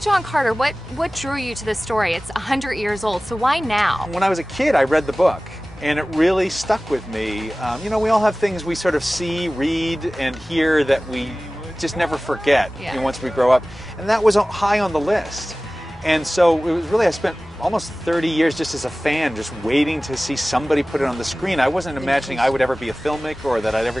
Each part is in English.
with John Carter, what what drew you to this story? It's 100 years old, so why now? When I was a kid, I read the book, and it really stuck with me. Um, you know, we all have things we sort of see, read, and hear that we just never forget Yeah. you know, once we grow up, and that was high on the list. And so it was really I spent almost 30 years just as a fan, just waiting to see somebody put it on the screen. I wasn't imagining I would ever be a filmmaker or that I'd ever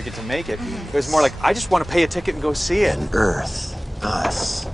get to make it. It was more like I just want to pay a ticket and go see it. Earth. Us.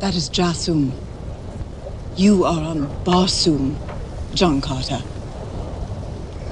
That is Jasoom. You are on Barsoom, John Carter.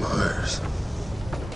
Mars.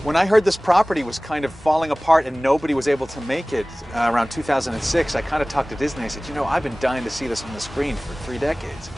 When I heard this property was kind of falling apart and nobody was able to make it uh, around 2006, I kind of talked to Disney. I said, you know, I've been dying to see this on the screen for three decades.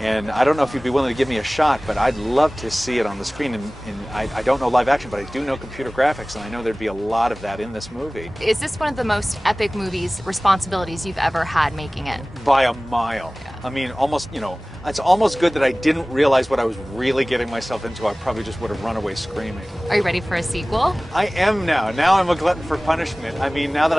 And I don't know if you'd be willing to give me a shot, but I'd love to see it on the screen. And, and I, I don't know live action, but I do know computer graphics, and I know there'd be a lot of that in this movie Is this one of the most epic movies responsibilities you've ever had making it? by a mile. I mean, almost, you know, it's almost good that I didn't realize what I was really getting myself into. I probably just would have run away screaming. Are you ready for a sequel? I am now. Now I'm a glutton for punishment. I mean, now that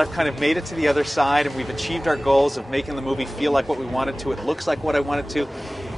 I've kind of made it to the other side and we've achieved our goals of making the movie feel like what we wanted to, it looks like what I wanted to.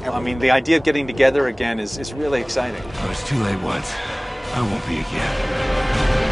And I mean, the idea of getting together again is, is really exciting. I was too late once. I won't be again.